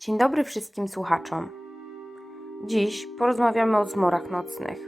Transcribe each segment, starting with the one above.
Dzień dobry wszystkim słuchaczom. Dziś porozmawiamy o zmorach nocnych.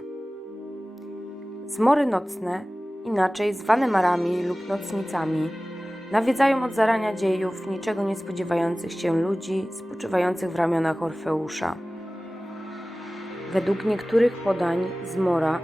Zmory nocne, inaczej zwane marami lub nocnicami, nawiedzają od zarania dziejów niczego nie spodziewających się ludzi spoczywających w ramionach Orfeusza. Według niektórych podań zmora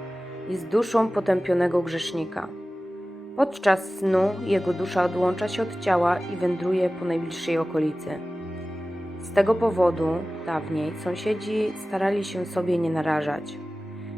jest duszą potępionego grzesznika. Podczas snu jego dusza odłącza się od ciała i wędruje po najbliższej okolicy. Z tego powodu dawniej sąsiedzi starali się sobie nie narażać,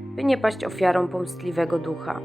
by nie paść ofiarą pomstliwego ducha.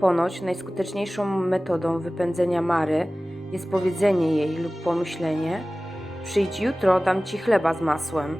Ponoć najskuteczniejszą metodą wypędzenia Mary jest powiedzenie jej lub pomyślenie: Przyjdź jutro, dam ci chleba z masłem.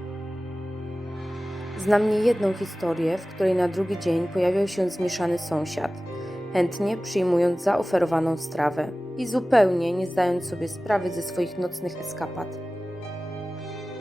Znam niejedną historię, w której na drugi dzień pojawiał się zmieszany sąsiad, chętnie przyjmując zaoferowaną strawę i zupełnie nie zdając sobie sprawy ze swoich nocnych eskapad.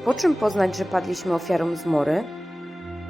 Po czym poznać, że padliśmy ofiarą zmory?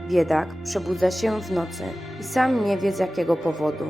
Biedak przebudza się w nocy i sam nie wie z jakiego powodu.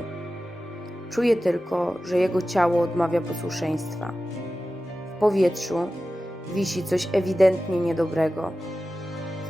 Czuje tylko, że jego ciało odmawia posłuszeństwa. W powietrzu wisi coś ewidentnie niedobrego.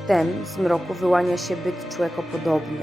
Wtem z mroku wyłania się byt człekopodobny.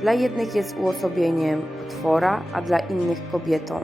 Dla jednych jest uosobieniem potwora, a dla innych kobietą.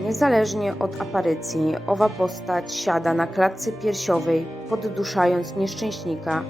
Niezależnie od aparycji, owa postać siada na klatce piersiowej, podduszając nieszczęśnika,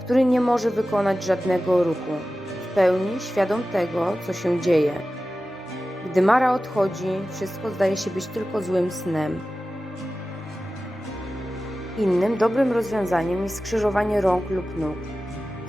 który nie może wykonać żadnego ruchu, w pełni świadom tego, co się dzieje. Gdy Mara odchodzi, wszystko zdaje się być tylko złym snem. Innym dobrym rozwiązaniem jest skrzyżowanie rąk lub nóg.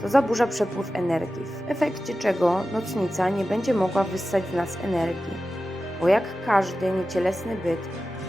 To zaburza przepływ energii, w efekcie czego nocnica nie będzie mogła wyssać z nas energii bo jak każdy niecielesny byt,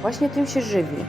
właśnie tym się żywi.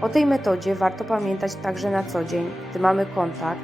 O tej metodzie warto pamiętać także na co dzień, gdy mamy kontakt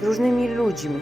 z różnymi ludźmi,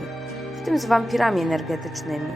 w tym z wampirami energetycznymi.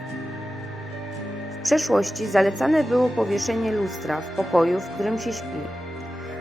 W przeszłości zalecane było powieszenie lustra w pokoju, w którym się śpi,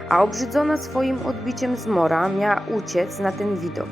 a obrzydzona swoim odbiciem zmora miała uciec na ten widok.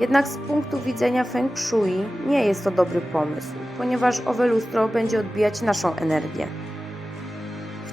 Jednak z punktu widzenia Feng Shui nie jest to dobry pomysł, ponieważ owe lustro będzie odbijać naszą energię.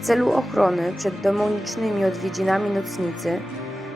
Celu ochrony przed demonicznymi odwiedzinami nocnicy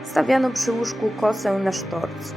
stawiano przy łóżku kosę na sztorc,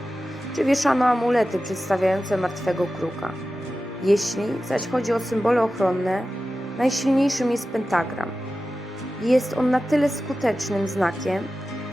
czy wieszano amulety przedstawiające martwego kruka. Jeśli zaś chodzi o symbole ochronne, najsilniejszym jest pentagram. Jest on na tyle skutecznym znakiem,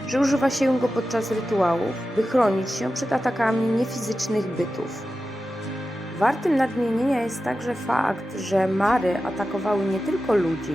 że używa się go podczas rytuałów, by chronić się przed atakami niefizycznych bytów. Wartym nadmienienia jest także fakt, że mary atakowały nie tylko ludzi,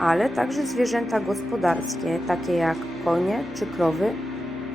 ale także zwierzęta gospodarskie, takie jak konie czy krowy,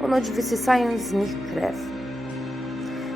ponoć wysysając z nich krew.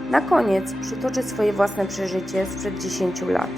Na koniec przytoczę swoje własne przeżycie sprzed 10 lat.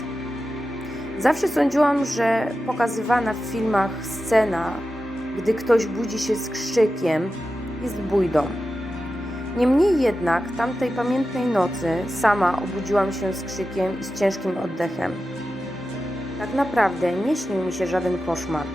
Zawsze sądziłam, że pokazywana w filmach scena, gdy ktoś budzi się z krzykiem, jest bójdą. Niemniej jednak tamtej pamiętnej nocy sama obudziłam się z krzykiem i z ciężkim oddechem. Tak naprawdę nie śnił mi się żaden koszmar,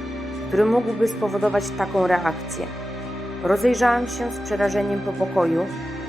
który mógłby spowodować taką reakcję. Rozejrzałam się z przerażeniem po pokoju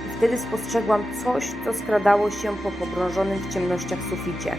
i wtedy spostrzegłam coś, co skradało się po pogrążonym w ciemnościach suficie.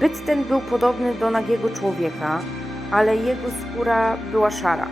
Byt ten był podobny do nagiego człowieka, ale jego skóra była szara.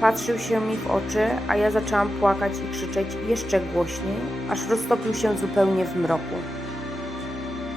Patrzył się mi w oczy, a ja zaczęłam płakać i krzyczeć jeszcze głośniej, aż roztopił się zupełnie w mroku.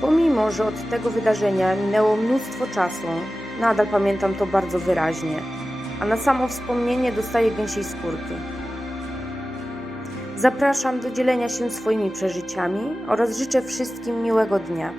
Pomimo, że od tego wydarzenia minęło mnóstwo czasu, nadal pamiętam to bardzo wyraźnie, a na samo wspomnienie dostaję gęsiej skórki. Zapraszam do dzielenia się swoimi przeżyciami oraz życzę wszystkim miłego dnia.